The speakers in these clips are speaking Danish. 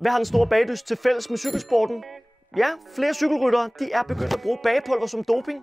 Hvad har den store bagdyst til fælles med cykelsporten? Ja, flere cykelryttere de er begyndt at bruge bagepulver som doping.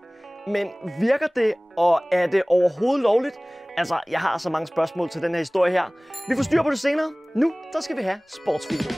Men virker det, og er det overhovedet lovligt? Altså, jeg har så mange spørgsmål til den her historie her. Vi får styr på det senere. Nu, der skal vi have sportsfilmen.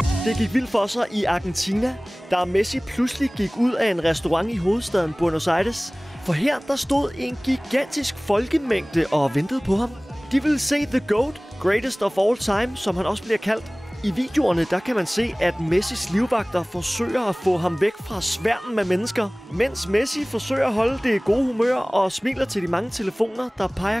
Det gik vildt for sig i Argentina, da Messi pludselig gik ud af en restaurant i hovedstaden Buenos Aires. For her der stod en gigantisk folkemængde og ventede på ham. De ville se The GOAT, Greatest of All Time, som han også bliver kaldt. I videoerne der kan man se, at Messis livvagter forsøger at få ham væk fra sværmen af mennesker, mens Messi forsøger at holde det gode humør og smiler til de mange telefoner, der peger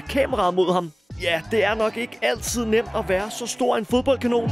kameraet mod ham. Ja, det er nok ikke altid nemt at være så stor en fodboldkanon.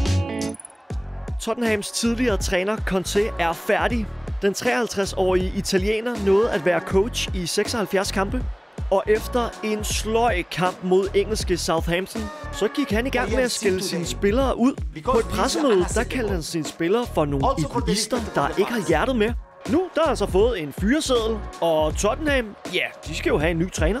Tottenhams tidligere træner Conte er færdig. Den 53-årige italiener nåede at være coach i 76 kampe. Og efter en sløj kamp mod engelske Southampton, så gik han i gang med at skille sine spillere ud. På et pressemøde, der kaldte han sine spillere for nogle egoister, der ikke har hjertet med. Nu der har han så fået en fyreseddel, og Tottenham, ja, de skal jo have en ny træner.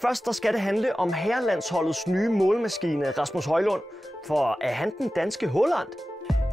Først der skal det handle om herrelandsholdets nye målmaskine, Rasmus Højlund. For er han den danske Holland?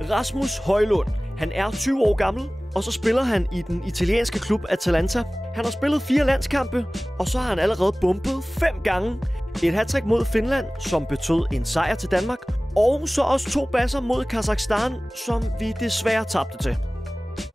Rasmus Højlund. Han er 20 år gammel, og så spiller han i den italienske klub Atalanta. Han har spillet fire landskampe, og så har han allerede bumpet fem gange. Et hattrick mod Finland, som betød en sejr til Danmark, og så også to basser mod Kazakhstan, som vi desværre tabte til.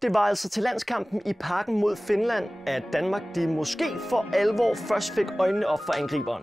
Det var altså til landskampen i parken mod Finland, at Danmark de måske for alvor først fik øjnene op for angriberen.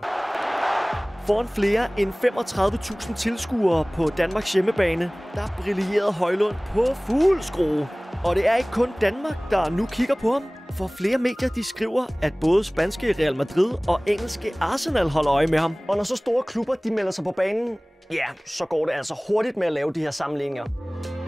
Foran flere end 35.000 tilskuere på Danmarks hjemmebane, der brillerede Højlund på fuld skrue. Og det er ikke kun Danmark, der nu kigger på ham. For flere medier de skriver, at både spanske Real Madrid og engelske Arsenal holder øje med ham. Og når så store klubber de melder sig på banen, ja, så går det altså hurtigt med at lave de her sammenligninger.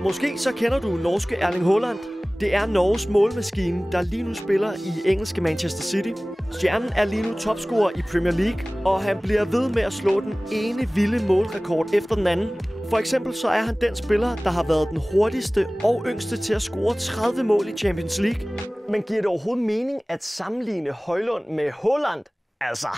Måske så kender du norske Erling Haaland. Det er Norges målmaskine, der lige nu spiller i engelske Manchester City. Stjernen er lige nu topscorer i Premier League, og han bliver ved med at slå den ene vilde målrekord efter den anden. For eksempel så er han den spiller, der har været den hurtigste og yngste til at score 30 mål i Champions League. Men giver det overhovedet mening at sammenligne Højlund med Holland? Altså...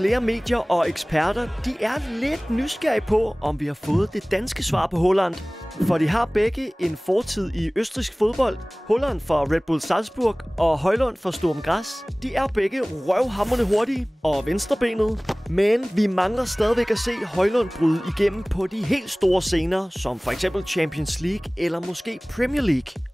Flere medier og eksperter, de er lidt nysgerrige på, om vi har fået det danske svar på Holland. For de har begge en fortid i østrisk fodbold. Holland for Red Bull Salzburg og Højlund for Sturm Græs. De er begge røvhammerne hurtige og venstrebenet. Men vi mangler stadigvæk at se Højlund bryde igennem på de helt store scener, som for eksempel Champions League eller måske Premier League.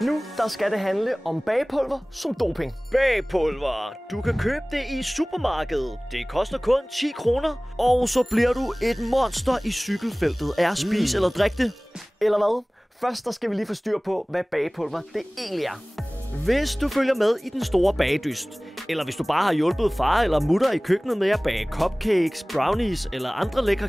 Nu der skal det handle om bagpulver som doping. Bagpulver. Du kan købe det i supermarkedet. Det koster kun 10 kroner. Og så bliver du et monster i cykelfeltet af at spise mm. eller drikke det. Eller hvad? Først der skal vi lige få styr på, hvad bagpulver det egentlig er. Hvis du følger med i den store bagdyst, eller hvis du bare har hjulpet far eller mutter i køkkenet med at bage cupcakes, brownies eller andre lækre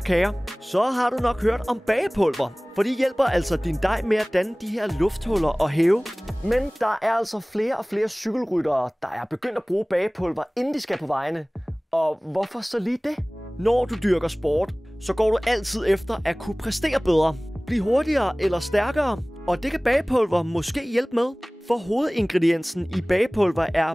kager, så har du nok hørt om bagepulver. For de hjælper altså din dej med at danne de her lufthuller og hæve. Men der er altså flere og flere cykelryttere, der er begyndt at bruge bagepulver, inden de skal på vejene. Og hvorfor så lige det? Når du dyrker sport, så går du altid efter at kunne præstere bedre. Blive hurtigere eller stærkere, og det kan bagepulver måske hjælpe med. For hovedingrediensen i bagepulver er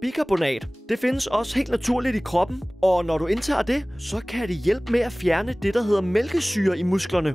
bikarbonat. Det findes også helt naturligt i kroppen, og når du indtager det, så kan det hjælpe med at fjerne det, der hedder mælkesyre i musklerne.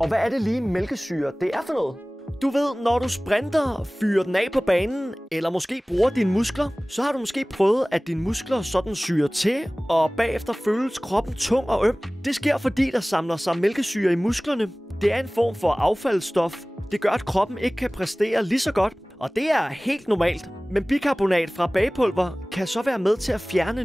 Og hvad er det lige mælkesyre, det er for noget? Du ved, når du sprinter, fyrer den af på banen, eller måske bruger dine muskler, så har du måske prøvet, at dine muskler sådan syrer til, og bagefter føles kroppen tung og øm. Det sker, fordi der samler sig mælkesyre i musklerne. Det er en form for affaldsstof. Det gør, at kroppen ikke kan præstere lige så godt, og det er helt normalt. Men bikarbonat fra bagepulver kan så være med til at fjerne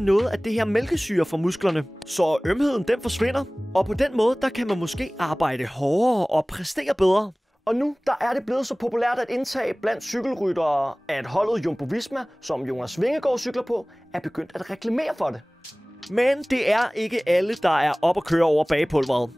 noget af det her mælkesyre fra musklerne. Så ømheden den forsvinder, og på den måde der kan man måske arbejde hårdere og præstere bedre. Og nu der er det blevet så populært at indtage blandt cykelryttere, at holdet Jumbo Visma, som Jonas Vingegaard cykler på, er begyndt at reklamere for det. Men det er ikke alle, der er op at køre over bagepulveret.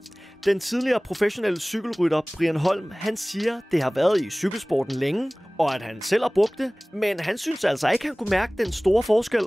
Den tidligere professionelle cykelrytter Brian Holm, han siger, det har været i cykelsporten længe, og at han selv har brugt det, men han synes altså ikke, han kunne mærke den store forskel.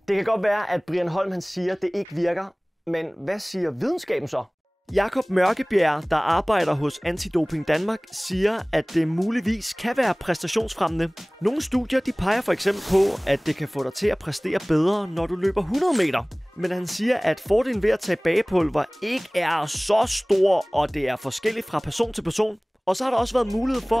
Det kan godt være, at Brian Holm han siger, at det ikke virker, men hvad siger videnskaben så? Jakob Mørkebjerg, der arbejder hos Antidoping Danmark, siger, at det muligvis kan være præstationsfremmende. Nogle studier de peger for eksempel på, at det kan få dig til at præstere bedre, når du løber 100 meter. Men han siger, at fordelen ved at tage bagepulver ikke er så stor, og det er forskelligt fra person til person. Og så har der også været mulighed for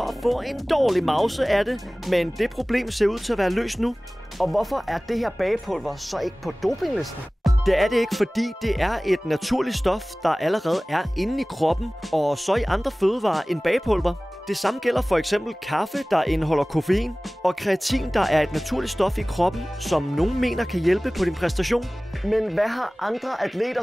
at få en dårlig mause af det, men det problem ser ud til at være løst nu. Og hvorfor er det her bagepulver så ikke på dopinglisten? Det er det ikke, fordi det er et naturligt stof, der allerede er inde i kroppen, og så i andre fødevarer end bagepulver. Det samme gælder for eksempel kaffe, der indeholder koffein, og kreatin, der er et naturligt stof i kroppen, som nogen mener kan hjælpe på din præstation. Men hvad har andre atleter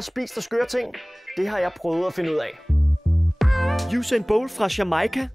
spist af skøre ting? Det har jeg prøvet at finde ud af. Usain Bolt fra Jamaica,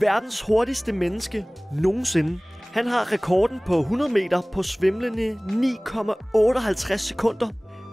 verdens hurtigste menneske nogensinde. Han har rekorden på 100 meter på svimlende 9,58 sekunder.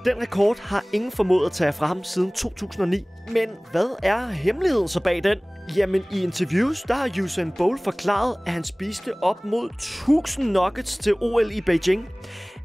Den rekord har ingen formået at tage fra ham siden 2009. Men hvad er hemmeligheden så bag den? Jamen, i interviews, der har Usain Bolt forklaret, at han spiste op mod 1000 nuggets til OL i Beijing.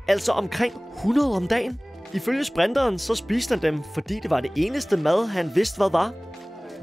Altså omkring 100 om dagen. Ifølge sprinteren, så spiste han dem, fordi det var det eneste mad, han vidste, hvad var.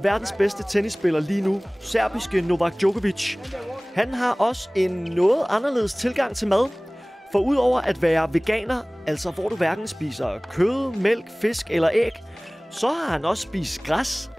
Verdens bedste tennisspiller lige nu, serbiske Novak Djokovic. Han har også en noget anderledes tilgang til mad. For udover at være veganer, altså hvor du hverken spiser kød, mælk, fisk eller æg, så har han også spist græs.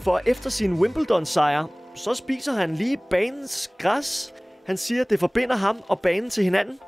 For efter sin Wimbledon-sejr, så spiser han lige banens græs. Han siger, at det forbinder ham og banen til hinanden.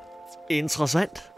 Interessant.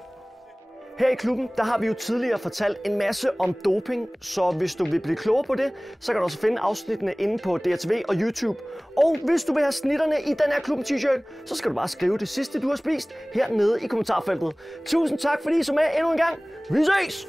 Her i klubben, der har vi jo tidligere fortalt en masse om doping, så hvis du vil blive klogere på det, så kan du også finde afsnittene inde på DRTV og YouTube. Og hvis du vil have snitterne i den her klubben t-shirt, så skal du bare skrive det sidste, du har spist hernede i kommentarfeltet. Tusind tak, fordi I så med endnu en gang. Vi ses!